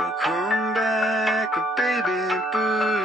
We'll come back, baby boo.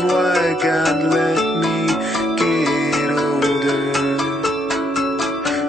why God let me get older.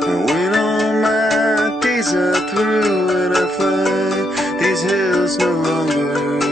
And when all my days are through and I find these hills no longer.